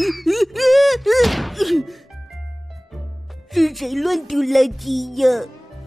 是谁乱丢垃圾呀？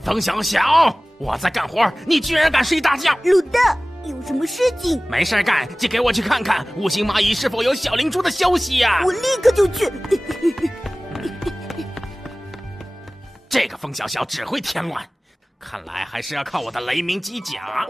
风小小，我在干活，你居然敢睡大觉！鲁大，有什么事情？没事干就给我去看看五星蚂蚁是否有小灵珠的消息呀！我立刻就去。这个风小小只会添乱，看来还是要靠我的雷鸣机甲。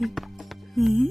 嗯。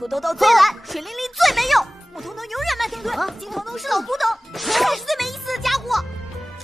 土豆豆最懒，水灵灵最没用，木头头永远慢吞吞，金彤彤是老古董，才是最没意思的家伙。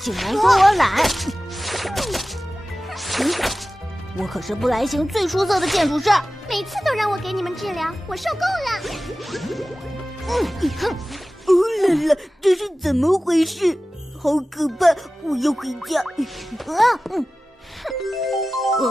竟然说我懒！我可是布莱行最出色的建筑师，每次都让我给你们治疗，我受够了。嗯哼，哦啦啦，这是怎么回事？好可怕！我要回家。啊，嗯，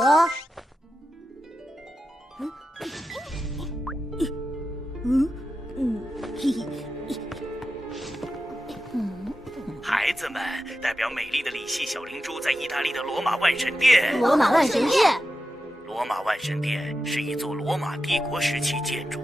啊。子们，代表美丽的里希小灵珠在意大利的罗马万神殿。罗马万神殿，罗马万神殿是一座罗马帝国时期建筑，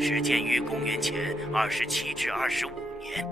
始建于公元前二十七至二十五年，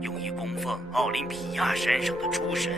用以供奉奥林匹亚山上的诸神。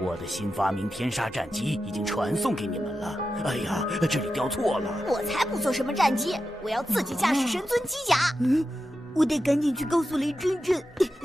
我的新发明天杀战机已经传送给你们了。哎呀，这里调错了！我才不做什么战机，我要自己驾驶神尊机甲。嗯，我得赶紧去告诉雷震震。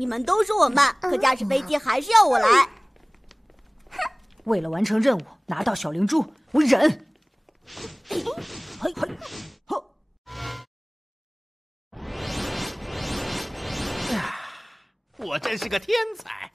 你们都说我慢，可驾驶飞机还是要我来。哼，为了完成任务，拿到小灵珠，我忍。嘿，嘿，呵。我真是个天才！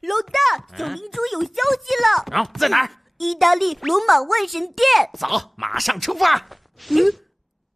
老大，小灵珠有消息了。啊，在哪儿？意大利罗马万神殿。走，马上出发。嗯，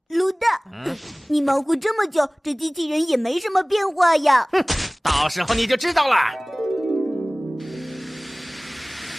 老大，嗯，你忙活这么久，这机器人也没什么变化呀。哼，到时候你就知道了。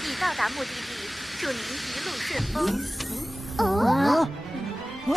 已到达目的地，祝您一路顺风。哦。换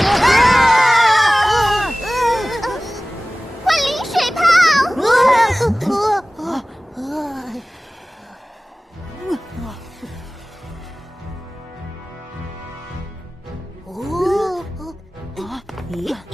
啊！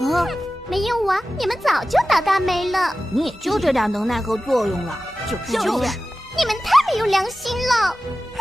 咦？啊！没有我，你们早就倒大霉了。你也就这点能耐和作用了，就是就是，你们太没有良心了！哼！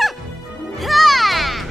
啊！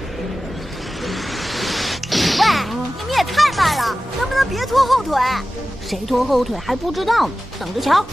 喂，你们也太慢了，能不能别拖后腿？谁拖后腿还不知道呢，等着瞧！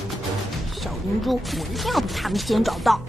小灵珠，我一定要比他们先找到。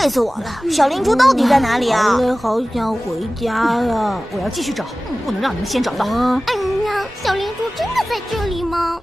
累死我了！小灵珠到底在哪里啊？好累，好想回家呀！我要继续找，不能让你们先找到。哎呀，小灵珠真的在这里吗？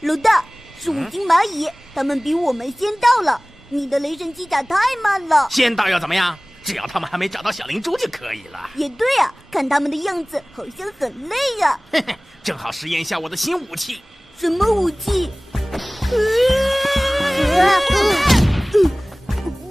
老大，是五金蚂蚁，他们比我们先到了。你的雷神机甲太慢了。先到又怎么样？只要他们还没找到小灵珠就可以了。也对啊，看他们的样子好像很累呀。嘿嘿，正好实验一下我的新武器。什么武器？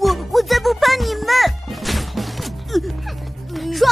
我我才不怕你们！说，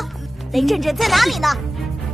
雷震震在哪里呢？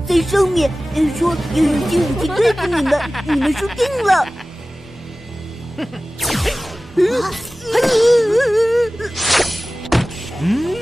在上面。说要用新武器对付你们，你们输定了。嗯，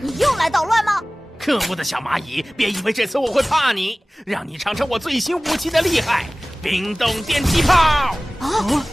你又来捣乱吗？可恶的小蚂蚁，别以为这次我会怕你，让你尝尝我最新武器的厉害——冰冻电击炮！啊！啊！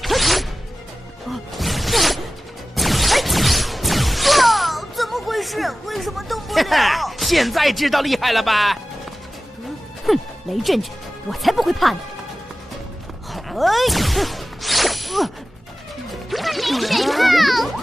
啊！怎么回事？为什么动不了？现在知道厉害了吧？哼，雷震震，我才不会怕你！哎！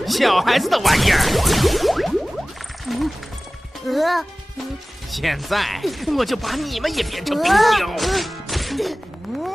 小孩子的玩意儿。嗯，呃，现在我就把你们也变成冰雕。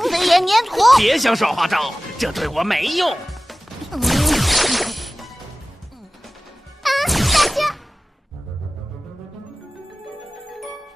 飞檐粘土，别想耍花招，这对我没用。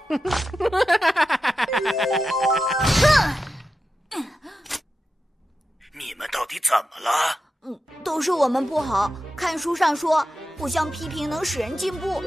你们到底怎么了？嗯，都是我们不好。看书上说，互相批评能使人进步。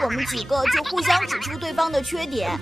我们几个就互相指出对方的缺点，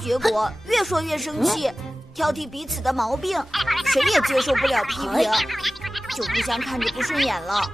结果越说越生气，挑剔彼此的毛病，谁也接受不了批评，就互相看着不顺眼了。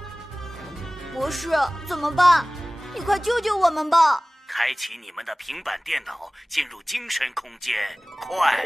博士，怎么办？你快救救我们吧！开启你们的平板电脑，进入精神空间，快！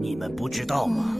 你们不知道吗？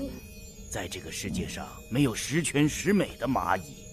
在这个世界上，没有十全十美的蚂蚁，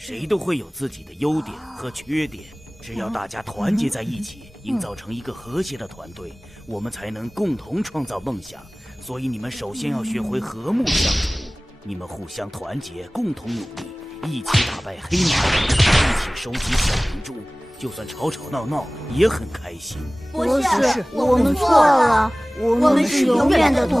谁都会有自己的优点和缺点。只要大家团结在一起，营造成一个和谐的团队，我们才能共同创造梦想。所以，你们首先要学会和睦相处。你们互相团结，共同努力，一起打败黑蚂蚁，一起收集小灵珠。就算吵吵闹闹也很开心。博士，我们错了，我们是永远的同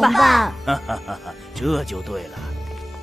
伴。哈哈哈哈这就对了。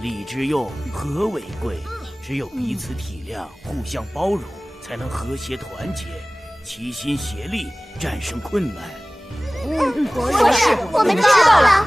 礼之用，和为贵。只有彼此体谅，互相包容，才能和谐团结，齐心协力战胜困难。嗯，博士，我们知道了。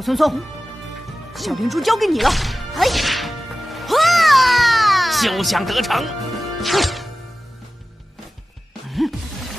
火匆匆，小灵珠交给你了。嘿，哇！休想得逞！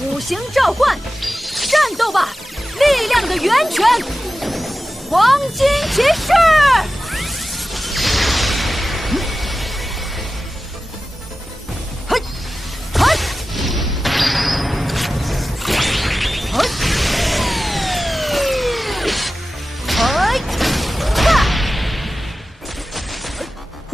五行召唤，战斗吧！力量的源泉，黄金骑士。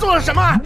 做了什么？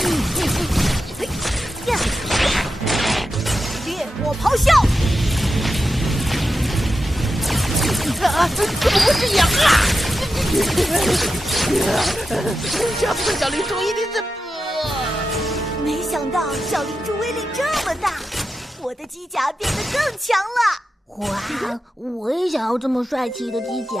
机甲变得更强了！哇，我也想要这么帅气的机甲！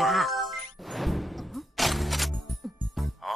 啊，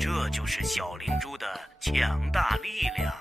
这就是小灵珠的强大力量！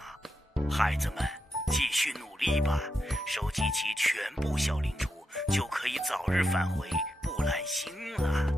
孩子们，继续努力吧，收集齐全部小灵珠，就可以早日返回。布兰星了，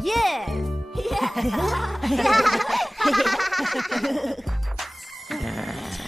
耶！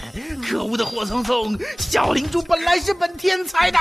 可恶的火匆匆，小灵珠本来是本天才的，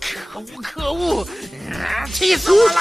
可恶可恶，气死我了！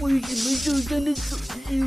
为什么受伤的总是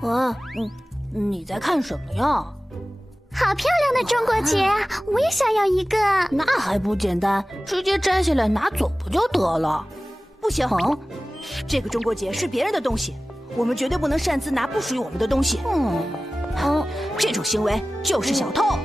我？啊，嗯。你在看什么呀？好漂亮的中国结，我也想要一个。那还不简单，直接摘下来拿走不就得了？不行，这个中国结是别人的东西，我们绝对不能擅自拿不属于我们的东西。嗯，哦，这种行为就是小偷。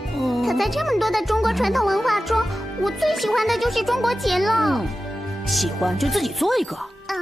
可在这么多的中国传统文化中，我最喜欢的就是中国结了。喜欢就自己做一个。啊，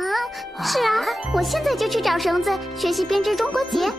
是啊，我现在就去找绳子学习编织中国结。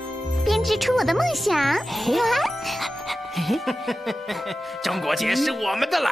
编织出我的梦想。中国结是我们的了。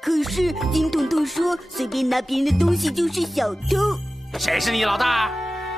可是金彤彤说，随便拿别人的东西就是小偷。谁是你老大？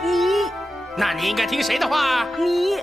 你。那你应该听谁的话？你。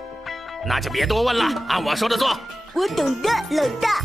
那就别多问了，按我说的做。我懂的，老大。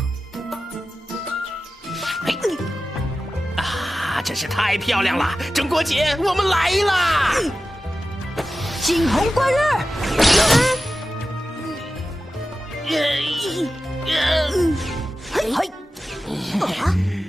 嘿。啊，真是太漂亮了！中国结，我们来了。惊鸿贯日。嘿，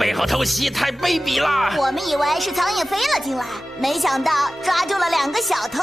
背后后偷袭太卑鄙了。我们以为是苍蝇飞了进来，没想到抓住了两个小偷。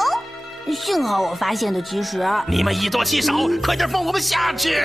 幸好我发现的及时。你们以多欺少，快点放我们下去！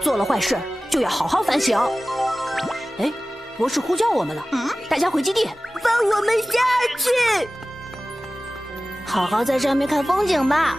做了坏事就要好好反省。哎，博士呼叫我们了，大家回基地。放我们下去！好好在上面看风景吧。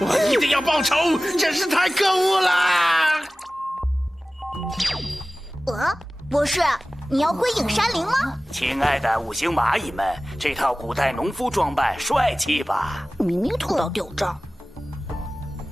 我一定要报仇，真是太可恶了！呃，博士，你要归隐山林吗？亲爱的五星蚂蚁们，这套古代农夫装扮帅气吧？明明土豆丢这儿。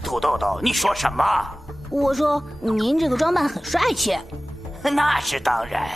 土豆豆，你说什么？我说您这个装扮很帅气。那是当然。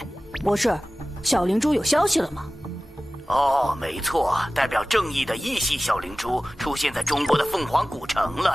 博士，小灵珠有消息了吗？哦，没错，代表正义的异系小灵珠出现在中国的凤凰古城了。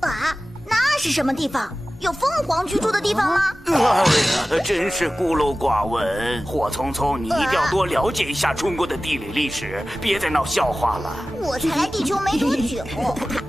啊，那是什么地方？有凤凰居住的地方吗？哎呀，真是孤陋寡闻。火匆匆，你一定要多了解一下中国的地理历史，别再闹笑话了。我才来地球没多久，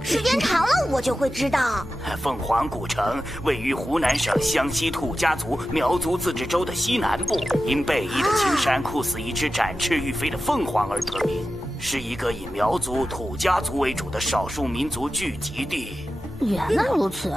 时间长了我就会知道。凤凰古城位于湖南省湘西土家族苗族自治州的西南部，因背依的青山酷似一只展翅欲飞的凤凰而得名，是一个以苗族、土家族为主的少数民族聚集地。原来如此。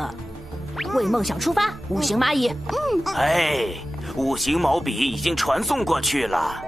为梦想出发，五行蚂蚁。嗯，哎，五行毛笔已经传送过去了。啊，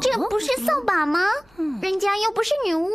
这不是扫把吗？人家又不是女巫。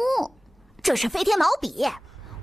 这是飞天毛笔。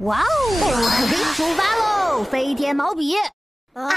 哇哦，出发喽！飞天毛笔。啊！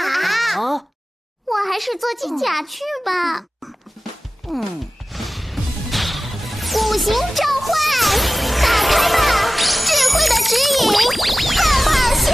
我还是做机甲去吧。嗯。五行召唤，打开吧，智慧的指引，泡泡仙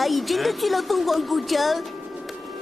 蚂蚁真的去了凤凰古城。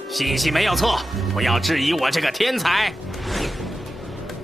信息没有错，不要质疑我这个天才。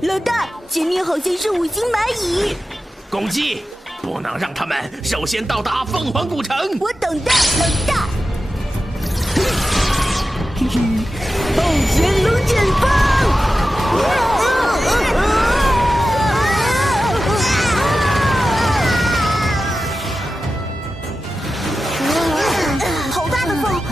老大，前面好像是五星蚂蚁。攻击！不能让他们首先到达凤凰古城。我懂的，老大。嘿嘿，暴旋龙卷风。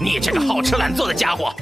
你这个好吃懒做的家伙！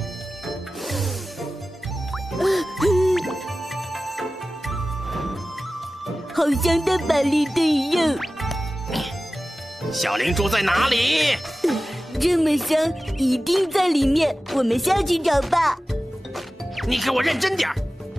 好香的板栗对应。小灵珠在哪里？这么香，一定在里面。我们下去找吧。你给我认真点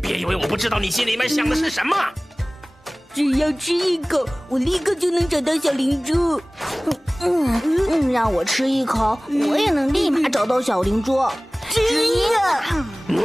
别以为我不知道你心里面想的是什么。只要吃一口，我立刻就能找到小灵珠。嗯嗯，让我吃一口，我也能立马找到小灵珠。真的？嗯。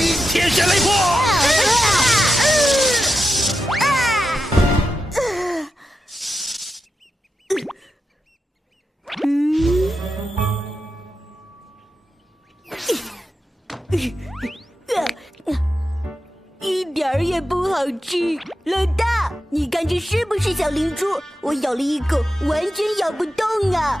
小灵珠？我咬了一口，完全咬不动啊！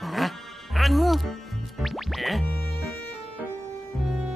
啊啊嗯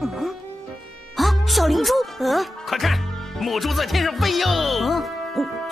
嗯啊。小灵珠，嗯，快看，母猪在天上飞哟！嗯，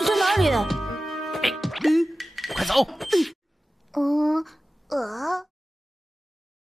在哪里？哎，嗯，快走！嗯，呃，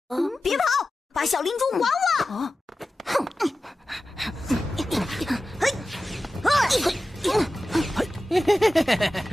嗯，别跑，把小灵珠还我！啊，哼！嘿，嘿，嘿，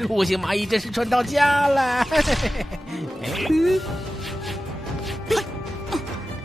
五星蚂蚁真是赚到家了！嗯，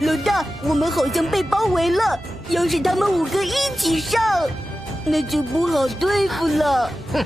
老大，我们好像被包围了。要是他们五个一起上，那就不好对付了。哼，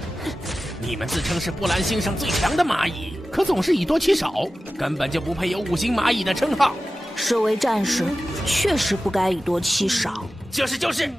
你们自称是布兰星上最强的蚂蚁，可总是以多欺少，根本就不配有五星蚂蚁的称号。身为战士，确实不该以多欺少。就是就是，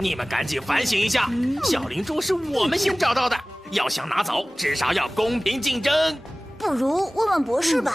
你们赶紧反省一下，小灵珠是我们先找到的，要想拿走，至少要公平竞争。不如问问博士吧。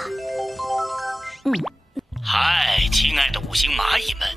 嗯。嗨，亲爱的五星蚂蚁们，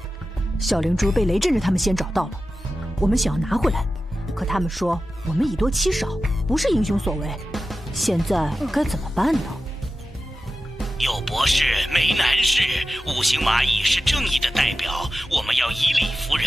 小灵珠被雷震震他们先找到了，我们想要拿回来，可他们说我们以多欺少，不是英雄所为，现在该怎么办呢？有博士没难事，五行蚂蚁是正义的代表，我们要以理服人。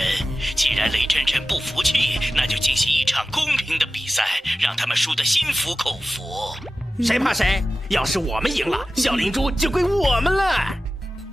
既然雷震震不服气，那就进行一场公平的比赛，让他们输得心服口服。谁怕谁？要是我们赢了，小灵珠就归我们了。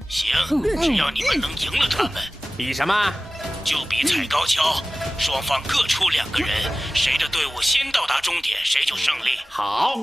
行，只要你们能赢了他们，比什么？就比踩高跷，双方各出两个人，谁的队伍先到达终点，谁就胜利。好，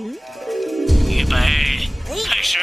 预备，开始。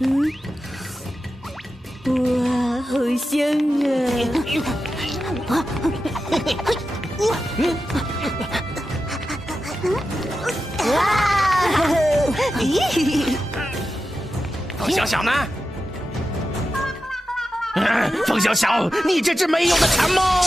嗯，哇，好香啊！咦，冯小小呢？冯小小，你这只没用的馋猫！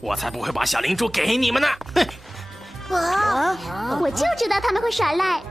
我才不会把小灵珠给你们呢！哼，我我就知道他们会耍赖，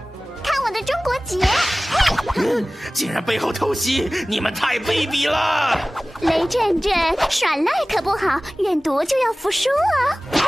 看我的中国结！竟然背后偷袭，你们太卑鄙了！雷震震耍赖可不好，愿夺就要服输哦！嘿。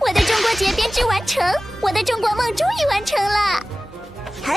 我的中国结编织完成，我的中国梦终于完成了。嘿，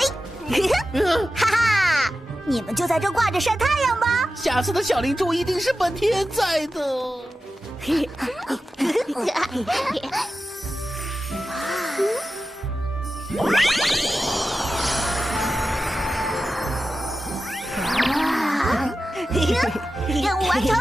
哈哈，你们就在这挂着晒太阳吧。下次的小灵珠一定是本天在的。任务完成。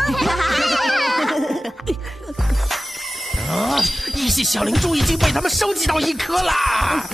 啊！一系小灵珠已经被他们收集到一颗啦！